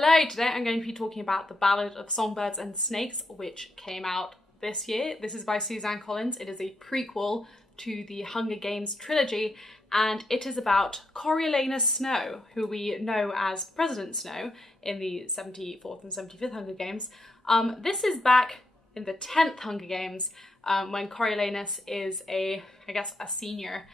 Hello, today I'm going to be talking about The Ballad of Songbirds and Snakes, which came out this year. This is by Suzanne Collins. It is a prequel to the Hunger Games trilogy, and it is about Coriolanus Snow, who we know as President Snow in the 74th and 75th Hunger Games. Um, this is back in the 10th Hunger Games um, when Coriolanus is a, I guess, a senior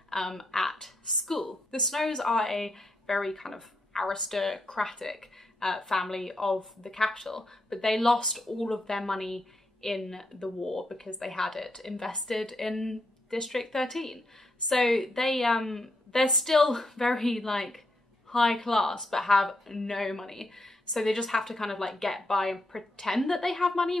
um, at school. The Snows are a very kind of aristocratic uh, family of the Capitol, but they lost all of their money in the war because they had it invested in District 13. So they um they're still very like high class but have no money. So they just have to kind of like get by and pretend that they have money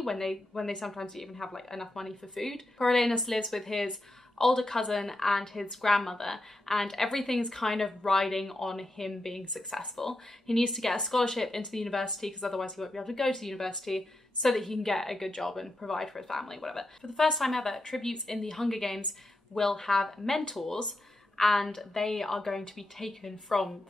when they when they sometimes even have like enough money for food. Coriolanus lives with his older cousin and his grandmother, and everything's kind of riding on him being successful. He needs to get a scholarship into the university because otherwise he won't be able to go to the university so that he can get a good job and provide for his family, whatever. For the first time ever, tributes in the Hunger Games will have mentors and they are going to be taken from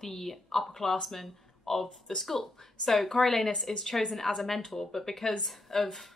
the upperclassmen of the school. So Coriolanus is chosen as a mentor, but because of,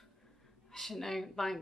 I don't know, like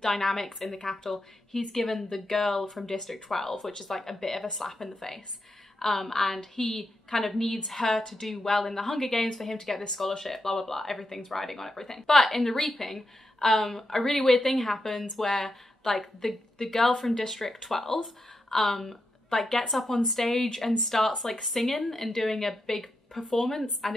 dynamics in the Capitol, he's given the girl from District 12, which is like a bit of a slap in the face. Um, and he kind of needs her to do well in the Hunger Games for him to get this scholarship, blah, blah, blah. Everything's riding on everything. But in the Reaping, um, a really weird thing happens where like the, the girl from District 12 um, like gets up on stage and starts like singing and doing a big performance and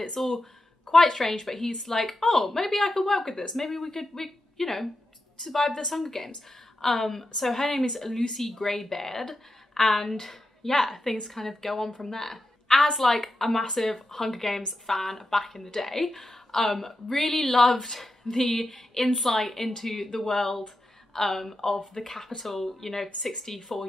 it's all quite strange but he's like oh maybe I could work with this maybe we could we you know survive the Hunger Games um, so her name is Lucy Gray Baird and yeah things kind of go on from there as like a massive Hunger Games fan back in the day um, really loved the insight into the world um, of the Capitol, you know, 64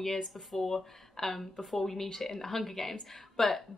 years before um, before we meet it in the Hunger Games. But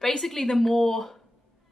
basically, the more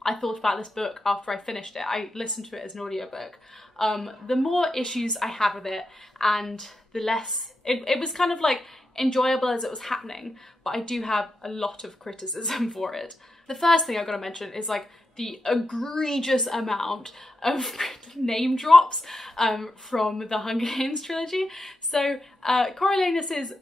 I thought about this book after I finished it, I listened to it as an audiobook, um, the more issues I have with it and the less, it, it was kind of like enjoyable as it was happening, but I do have a lot of criticism for it. The first thing I've got to mention is like the egregious amount of name drops um, from the Hunger Games trilogy. So uh, Coriolanus's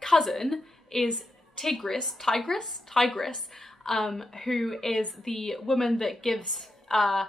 cousin is Tigris, Tigris, Tigris, um, who is the woman that gives uh,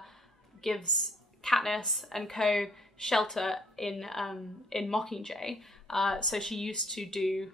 gives Katniss and co shelter in um, in Mockingjay. Uh, so she used to do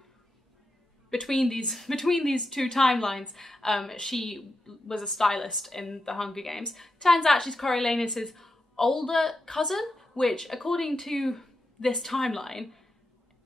between these between these two timelines, um, she was a stylist in the Hunger Games. Turns out she's Coriolanus's older cousin, which, according to this timeline,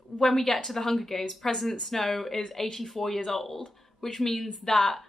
when we get to the Hunger Games, President Snow is 84 years old, which means that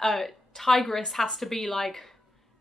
uh, Tigris has to be like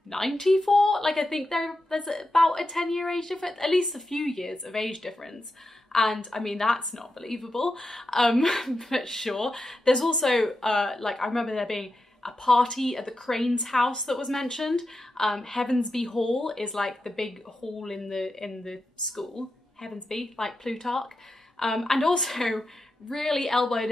94. Like I think there there's about a 10 year age difference, at least a few years of age difference. And I mean that's not believable um but sure. There's also uh like I remember there being a party at the Crane's house that was mentioned. Um Heavensbee Hall is like the big hall in the in the school. Heavensbee, like Plutarch. Um and also really elbowed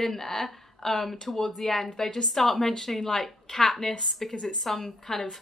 in there um towards the end they just start mentioning like Katniss because it's some kind of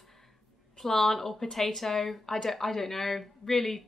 plant or potato I don't I don't know really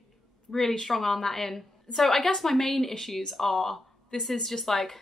really strong arm that in so I guess my main issues are this is just like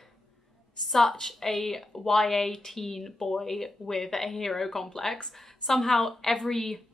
such a YA teen boy with a hero complex. Somehow every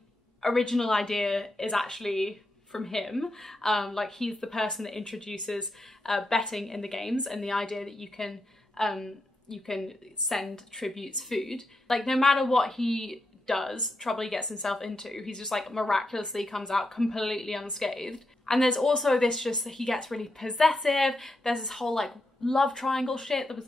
original idea is actually from him. Um, like he's the person that introduces uh, betting in the games and the idea that you can um, you can send tributes food. Like no matter what he does, trouble he gets himself into, he's just like miraculously comes out completely unscathed. And there's also this just that he gets really possessive. There's this whole like love triangle shit that was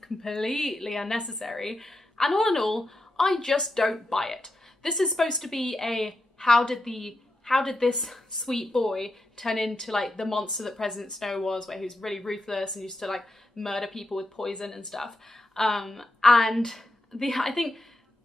completely unnecessary. And all in all, I just don't buy it. This is supposed to be a how did the how did this sweet boy turn into like the monster that President Snow was, where he was really ruthless and used to like murder people with poison and stuff. Um, and the I think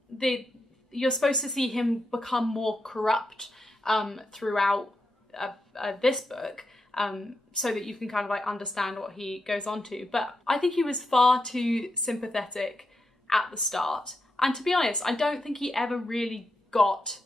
the you're supposed to see him become more corrupt um, throughout uh, uh, this book um, so that you can kind of like understand what he goes on to. But I think he was far too sympathetic at the start. And to be honest, I don't think he ever really got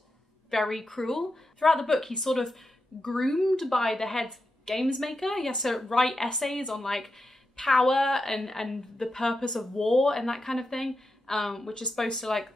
very cruel. Throughout the book, he's sort of groomed by the head games maker. He has to write essays on like power and and the purpose of war and that kind of thing, um, which is supposed to like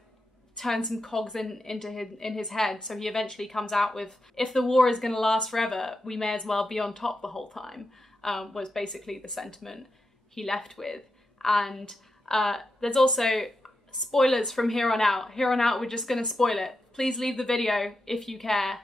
turn some cogs in into his in his head. So he eventually comes out with, if the war is going to last forever, we may as well be on top the whole time. Um, was basically the sentiment he left with, and uh, there's also spoilers from here on out. Here on out, we're just going to spoil it. Please leave the video if you care.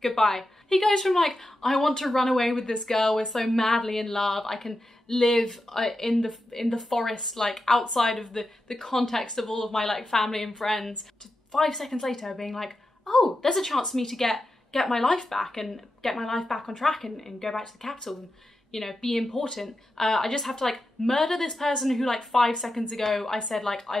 Goodbye. He goes from like, I want to run away with this girl, we're so madly in love, I can live uh, in the in the forest, like outside of the, the context of all of my like family and friends, to five seconds later being like, oh, there's a chance for me to get get my life back and get my life back on track and, and go back to the Capitol and you know be important. Uh, i just have to like murder this person who like five seconds ago i said like i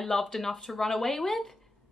loved enough to run away with?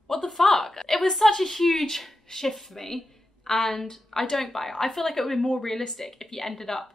What the fuck? It was such a huge shift for me and I don't buy it. I feel like it would be more realistic if he ended up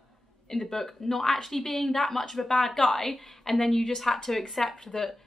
in the book not actually being that much of a bad guy, and then you just had to accept that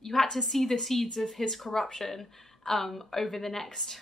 you had to see the seeds of his corruption um, over the next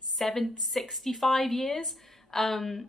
seven, 65 years. Um,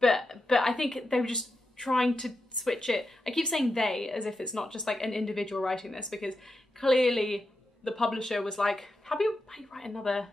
but but I think they were just trying to switch it. I keep saying they as if it's not just like an individual writing this because clearly the publisher was like, "How you, you write another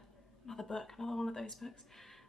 another book, another one of those books.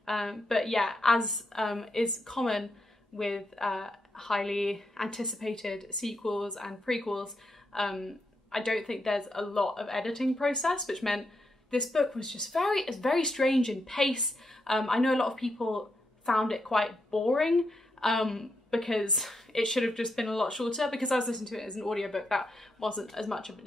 Um, but yeah, as um, is common with uh, highly anticipated sequels and prequels, um, I don't think there's a lot of editing process, which meant this book was just very, it's very strange in pace. Um, I know a lot of people found it quite boring um, because it should have just been a lot shorter because I was listening to it as an audiobook that wasn't as much of an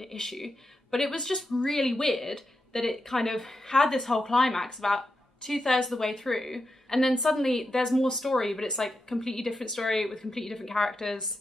issue. But it was just really weird that it kind of had this whole climax about two thirds of the way through, and then suddenly there's more story, but it's like completely different story with completely different characters,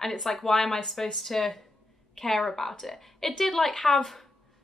and it's like, why am I supposed to care about it? It did like have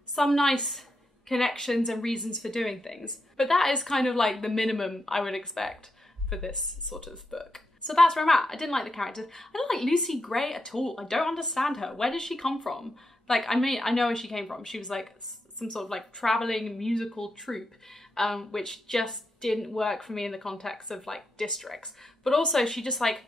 some nice connections and reasons for doing things, but that is kind of like the minimum I would expect for this sort of book. So that's where I'm at. I didn't like the characters. I don't like Lucy Gray at all. I don't understand her. Where does she come from? Like, I mean, I know where she came from. She was like some sort of like traveling musical troupe, um, which just didn't work for me in the context of like districts. But also she just like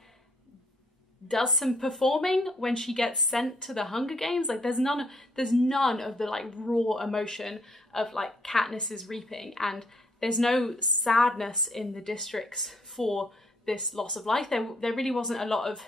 does some performing when she gets sent to the Hunger Games. Like there's none there's none of the like raw emotion of like Katniss's reaping and there's no sadness in the districts for this loss of life. There there really wasn't a lot of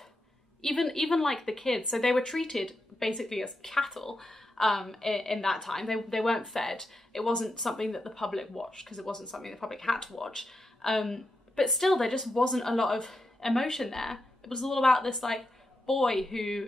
even even like the kids. So they were treated basically as cattle um, in, in, that time. They, they weren't fed. It wasn't something that the public watched because it wasn't something the public had to watch. Um, but still, there just wasn't a lot of emotion there. It was all about this like boy who,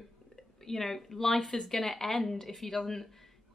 you know, life is gonna end if he doesn't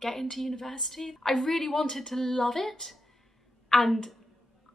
get into university. I really wanted to love it and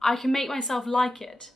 I can make myself like it,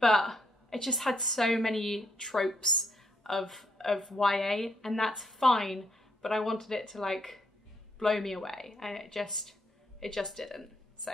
but it just had so many tropes of of YA and that's fine, but I wanted it to like blow me away and it just it just didn't. So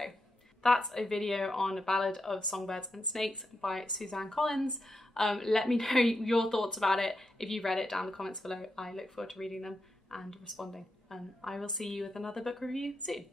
that's a video on a ballad of songbirds and snakes by suzanne collins. Um, let me know your thoughts about it. If you read it down in the comments below. I look forward to reading them and responding. And i will see you with another book review soon